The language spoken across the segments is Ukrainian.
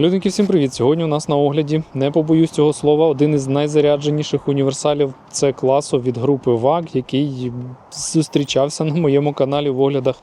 Людники, всім привіт! Сьогодні у нас на огляді, не побоюсь цього слова, один із найзарядженіших універсалів це класу від групи ВАГ, який зустрічався на моєму каналі в оглядах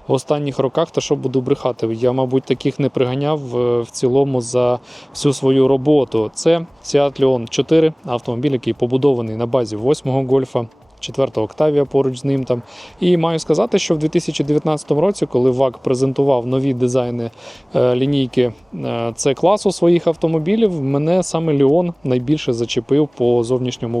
в останніх роках. Та що буду брехати, я, мабуть, таких не приганяв е, в цілому за всю свою роботу. Це Seat Leon 4, автомобіль, який побудований на базі 8-го гольфа. 4 Октавія поруч з ним там. І маю сказати, що в 2019 році, коли ВАГ презентував нові дизайни е, лінійки е, це класу своїх автомобілів, мене саме Леон найбільше зачепив по зовнішньому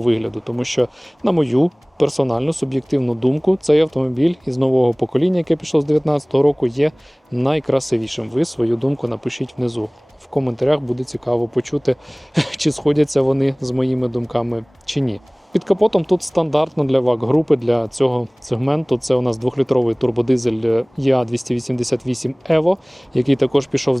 вигляду, тому що, на мою персональну суб'єктивну думку, цей автомобіль із нового покоління, яке пішло з 2019 року, є найкрасивішим. Ви свою думку напишіть внизу. В коментарях буде цікаво почути, чи сходяться вони з моїми думками чи ні. Під капотом тут стандартно для ВАГ групи для цього сегменту. Це у нас 2-літровий турбодизель EA288 Evo, який також пішов з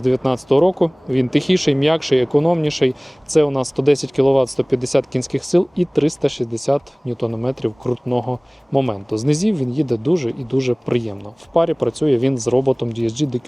2019 року. Він тихіший, м'якший, економніший. Це у нас 110 кВт, 150 кінських сил і 360 Нм крутного моменту. З низів він їде дуже і дуже приємно. В парі працює він з роботом DSG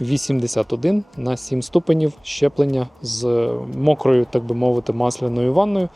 DQ381 на 7 ступенів щеплення з мокрою, так би мовити, масляною ванною.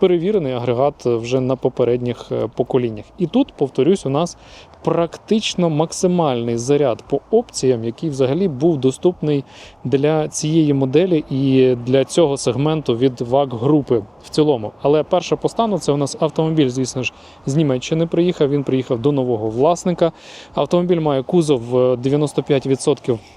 Перевірений агрегат вже на попередніх е, поколіннях. І тут, повторюсь, у нас практично максимальний заряд по опціям, який взагалі був доступний для цієї моделі і для цього сегменту від ВАГ групи в цілому. Але перше по стану це у нас автомобіль, звісно ж, з Німеччини приїхав. Він приїхав до нового власника. Автомобіль має кузов е, 95%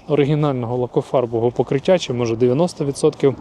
оригінального лакофарбового покриття, чи може 90%.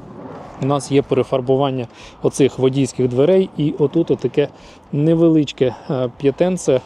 У нас є перефарбування оцих водійських дверей, і отут таке невеличке е, п'ятенце е,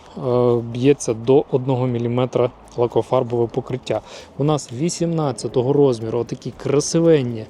б'ється до 1 мм лакофарбове покриття. У нас 18-го розміру отакі красивенні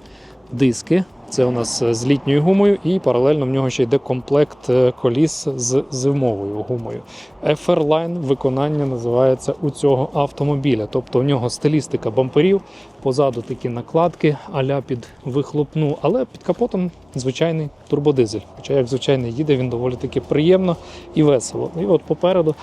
диски. Це у нас е, з літньою гумою, і паралельно в нього ще йде комплект е, коліс з зимовою гумою. FR-Line виконання називається у цього автомобіля. Тобто у нього стилістика бамперів, позаду такі накладки аля під вихлопну, але під капотом звичайний турбодизель. Хоча як звичайний їде, він доволі таки приємно і весело. І от попереду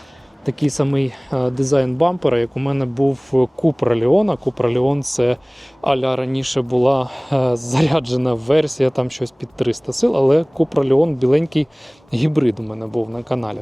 такий самий е, дизайн бампера, як у мене був Купра Ліона. Купра Ліон це аля раніше була е, заряджена версія, там щось під 300 сил, але Купра Ліон біленький гібрид у мене був на каналі.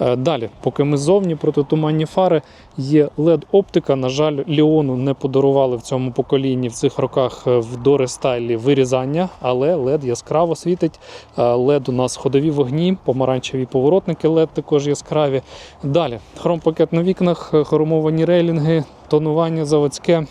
Е, Далі, поки ми ззовні протитуманні фари, є LED-оптика. На жаль, Леону не подарували в цьому поколінні в цих роках е, в дорестайлі вирізання, але LED яскраво світить. Е, LED у нас ходові вогні, помаранчеві поворотники LED також яскраві. Далі, хромпакет на вікнах, хромовані рейлінги, тонування заводське.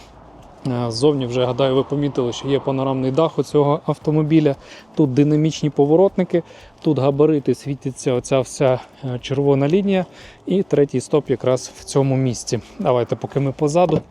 Е, Ззовні вже гадаю, ви помітили, що є панорамний дах у цього автомобіля. Тут динамічні поворотники, тут габарити світиться оця вся е, червона лінія. І третій стоп якраз в цьому місці. Давайте, поки ми позаду.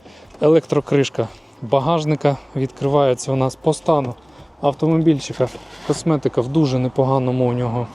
Електрокришка багажника відкривається у нас по стану автомобільчика. Косметика в дуже непоганому у нього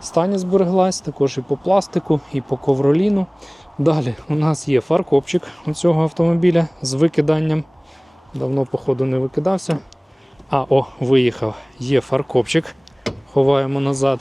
стані збереглась, також і по пластику, і по ковроліну. Далі у нас є фаркопчик у цього автомобіля з викиданням. Давно, походу, не викидався. А, о, виїхав. Є фаркопчик. Ховаємо назад.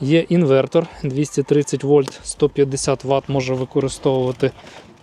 Є інвертор 230 вольт, 150 Вт може використовувати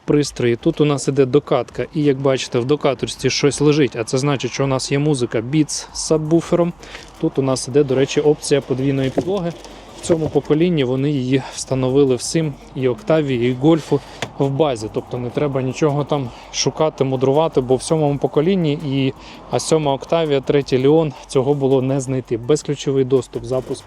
пристрої. Тут у нас іде докатка, і як бачите, в докаторці щось лежить, а це значить, що у нас є музика Beats з сабвуфером. Тут у нас іде, до речі, опція подвійної підлоги. В цьому поколінні вони її встановили всім і Октавії, і Гольфу в базі. Тобто не треба нічого там шукати, мудрувати, бо в сьомому поколінні і а сьома Октавія, третій Леон цього було не знайти. Безключовий доступ, запуск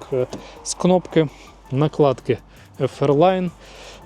е, з кнопки, накладки FR-Line.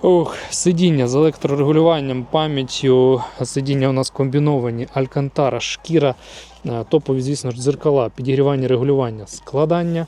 Ох, сидіння з електрорегулюванням, пам'яттю. Сидіння у нас комбіновані, алькантара, шкіра, е, топові, звісно ж, дзеркала, підігрівання, регулювання, складання,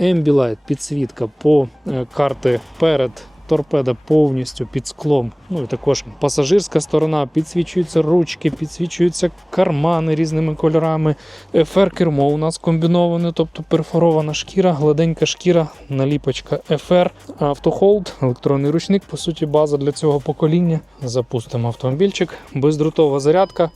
Ambilight, підсвітка по е, карти перед. Торпеда повністю під склом. Ну і також пасажирська сторона, підсвічуються ручки, підсвічуються кармани різними кольорами. FR кермо у нас комбіноване, тобто перфорована шкіра, гладенька шкіра, наліпочка FR, автохолд, електронний ручник, по суті, база для цього покоління. Запустимо автомобільчик, бездрутова зарядка,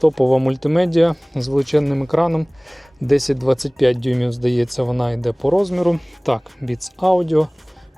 топова мультимедіа з величезним екраном. 10-25 дюймів, здається, вона йде по розміру. Так, Beats Audio.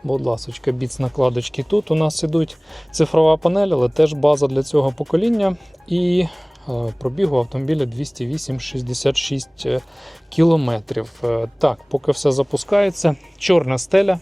Будь ласочка, Beats накладочки тут у нас ідуть цифрова панель, але теж база для цього покоління. І Е, Пробігу автомобіля 208-66 е, кілометрів. Е, Так, поки все запускається. Чорна стеля,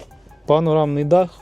панорамний дах,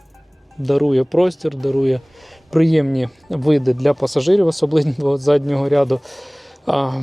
дарує простір, дарує приємні види для пасажирів, особливо заднього ряду.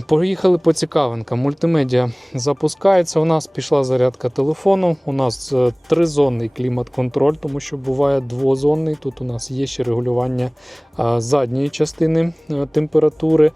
Поїхали по цікавинкам. Мультимедіа запускається. У нас пішла зарядка телефону. У нас е, тризонний клімат-контроль, тому що буває двозонний. Тут у нас є ще регулювання задньої частини е, температури.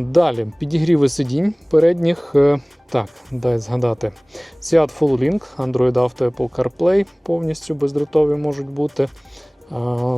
Далі підігріви сидінь передніх. Е, Так, дай згадати. Seat Full Link, Android Auto, Apple CarPlay повністю бездротові можуть бути.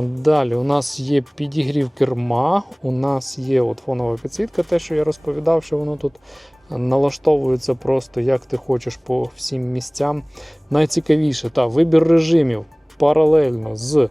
Далі у нас є підігрів керма, у нас є от фонова підсвітка, те, що я розповідав, що воно тут налаштовується просто як ти хочеш по всім місцям. Найцікавіше, та вибір режимів паралельно з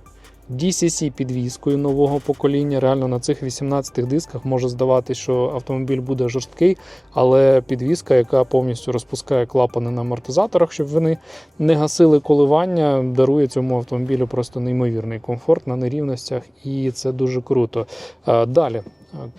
DCC підвіскою нового покоління. Реально на цих 18 дисках може здаватися, що автомобіль буде жорсткий, але підвіска, яка повністю розпускає клапани на амортизаторах, щоб вони не гасили коливання, дарує цьому автомобілю просто неймовірний комфорт на нерівностях, і це дуже круто. Е, Далі.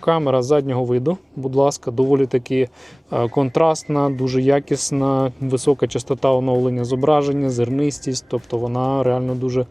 Камера заднього виду, будь ласка, доволі таки е, контрастна, дуже якісна, висока частота оновлення зображення, зернистість, тобто вона реально дуже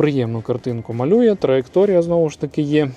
приємну картинку малює. Траєкторія знову ж таки є.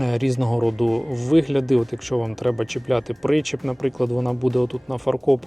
Е, Різного роду вигляди. От якщо вам треба чіпляти причіп, наприклад, вона буде отут на фаркоп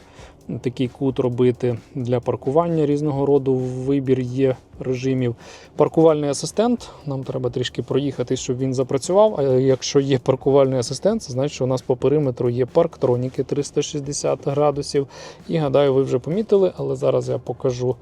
такий кут робити для паркування різного роду. Вибір є режимів. Паркувальний асистент. Нам треба трішки проїхати, щоб він запрацював. А якщо є паркувальний асистент, це значить, що у нас по периметру є парктроніки 360 градусів. І гадаю, ви вже помітили, але зараз я покажу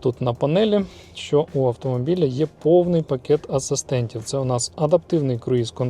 тут на панелі, що у автомобіля є повний пакет асистентів. Це у нас адаптивний круїз-контроль.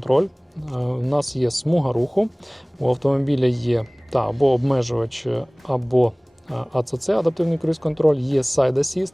Е, У нас є смуга руху. У автомобіля є та або обмежувач, або АЦЦ, адаптивний круїз-контроль, є Side Assist,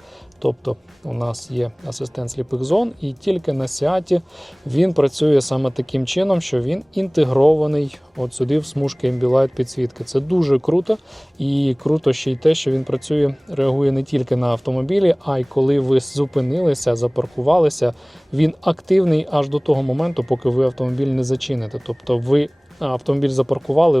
тобто у нас є асистент сліпих зон, і тільки на Сіаті він працює саме таким чином, що він інтегрований от сюди в смужки Ambilight підсвітки. Це дуже круто, і круто ще й те, що він працює, реагує не тільки на автомобілі, а й коли ви зупинилися, запаркувалися. Він активний аж до того моменту, поки ви автомобіль не зачините. Тобто ви автомобіль запаркували,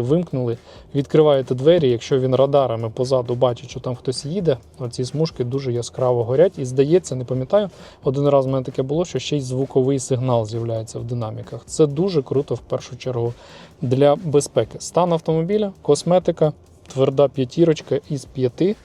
вимкнули, відкриваєте двері. Якщо він радарами позаду бачить, що там хтось їде, оці смужки дуже яскраво горять. І здається, не пам'ятаю, один раз в мене таке було, що ще й звуковий сигнал з'являється в динаміках. Це дуже круто в першу чергу для безпеки. Стан автомобіля, косметика, тверда п'ятірочка із п'яти.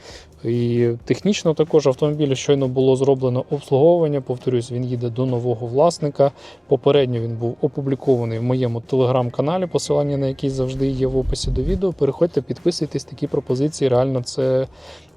І технічно також автомобілю щойно було зроблено обслуговування. Повторюсь, він їде до нового власника. Попередньо він був опублікований в моєму телеграм-каналі, посилання на який завжди є в описі до відео. Переходьте, підписуйтесь, такі пропозиції. Реально, це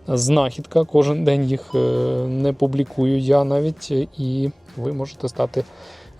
знахідка. Кожен день їх е, не публікую я навіть, і ви можете стати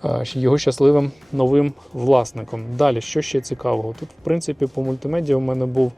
е, його щасливим новим власником. Далі, що ще цікавого? Тут, в принципі, по мультимедіа у мене був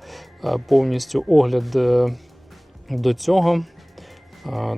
е, повністю огляд до цього.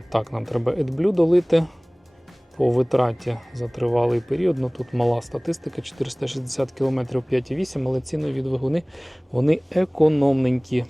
Так, нам треба AdBlue долити по витраті за тривалий період. Ну тут мала статистика 460 км 5,8, але цінові двигуни вони економненькі.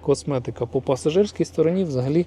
Косметика по пасажирській стороні взагалі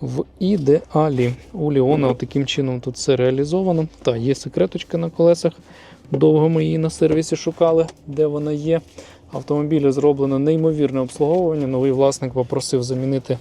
в ідеалі. У Ліона таким чином тут все реалізовано. Та, є секреточка на колесах. Довго ми її на сервісі шукали, де вона є. Автомобілю зроблено неймовірне обслуговування. Новий власник попросив замінити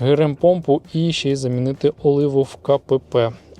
ГРМ-помпу і ще й замінити оливу в КПП.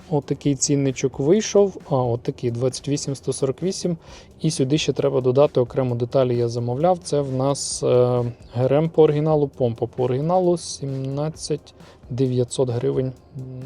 Отакий цінничок вийшов, а отакий 28148. І сюди ще треба додати окремо деталі. Я замовляв. Це в нас е, ГРМ по оригіналу, помпа по оригіналу 17 900 гривень.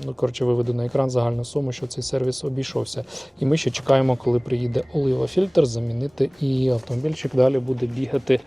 Ну, коротше, виведу на екран загальну суму, що цей сервіс обійшовся. І ми ще чекаємо, коли приїде олива фільтр, замінити, і автомобільчик далі буде бігати,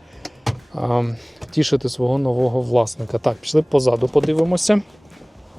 тішити свого нового власника. Так, пішли позаду, подивимося.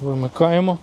Вимикаємо.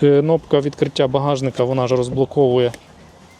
Кнопка відкриття багажника вона ж розблоковує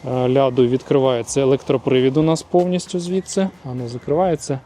е, ляду і відкривається електропривід у нас повністю звідси. А не закривається.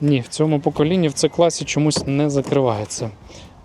Ні, в цьому поколінні в це класі чомусь не закривається.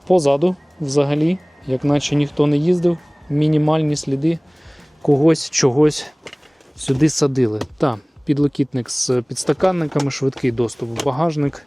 Позаду, взагалі, як наче ніхто не їздив, мінімальні сліди когось чогось сюди садили. Та, підлокітник з підстаканниками, швидкий доступ в багажник.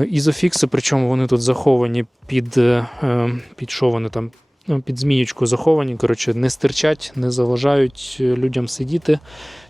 Е, Ізофікси, причому вони тут заховані під, е, е, під що вони там ну, під зміючку заховані. Коротше, не стирчать, не заважають людям сидіти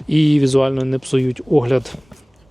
і візуально не псують огляд.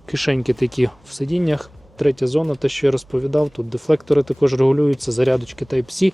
Кишеньки такі в сидіннях. Третя зона, те, що я розповідав. Тут дефлектори також регулюються, зарядочки Type-C.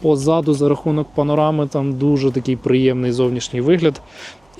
Позаду за рахунок панорами там дуже такий приємний зовнішній вигляд.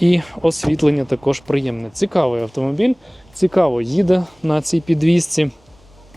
І освітлення також приємне. Цікавий автомобіль, цікаво їде на цій підвісці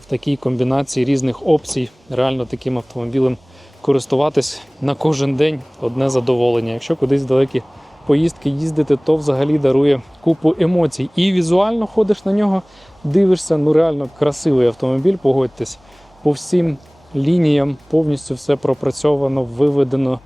такій комбінації різних опцій. Реально таким автомобілем користуватись на кожен день одне задоволення. Якщо кудись далекі поїздки їздити, то взагалі дарує купу емоцій. І візуально ходиш на нього, дивишся, ну реально красивий автомобіль, погодьтесь, по всім лініям повністю все пропрацьовано, виведено.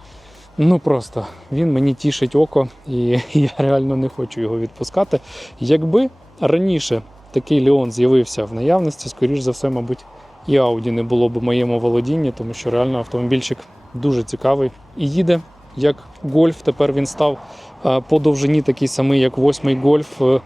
Ну просто він мені тішить око, і я реально не хочу його відпускати. Якби раніше такий Леон з'явився в наявності, скоріш за все, мабуть, і Audi не було б моєму володінні, тому що реально автомобільчик дуже цікавий і їде як гольф. Тепер він став е, по довжині такий самий, як восьмий гольф, е,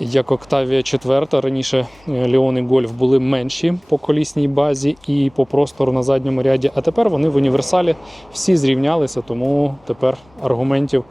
як Октавія 4. Раніше е, Леон і Гольф були менші по колісній базі і по простору на задньому ряді. А тепер вони в універсалі всі зрівнялися, тому тепер аргументів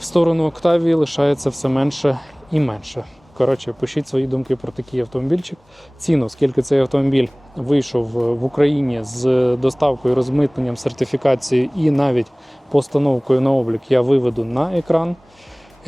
в сторону Октавії лишається все менше і менше. Коротше, пишіть свої думки про такий автомобільчик. Ціну, скільки цей автомобіль вийшов в Україні з доставкою, розмитненням, сертифікацією і навіть постановкою на облік, я виведу на екран.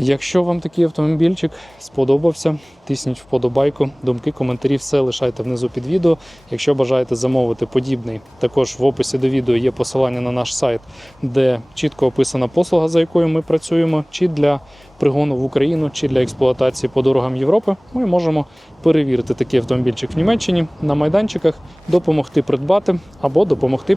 Якщо вам такий автомобільчик сподобався, тисніть вподобайку, думки, коментарі, все лишайте внизу під відео. Якщо бажаєте замовити подібний, також в описі до відео є посилання на наш сайт, де чітко описана послуга, за якою ми працюємо, чи для пригону в Україну, чи для експлуатації по дорогам Європи. Ми можемо перевірити такий автомобільчик в Німеччині на майданчиках, допомогти придбати або допомогти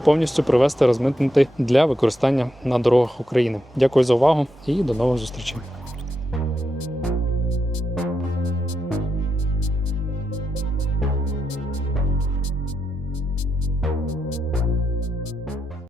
повністю привезти розмитнити для використання на дорогах України. Дякую за увагу і до нових зустрічей.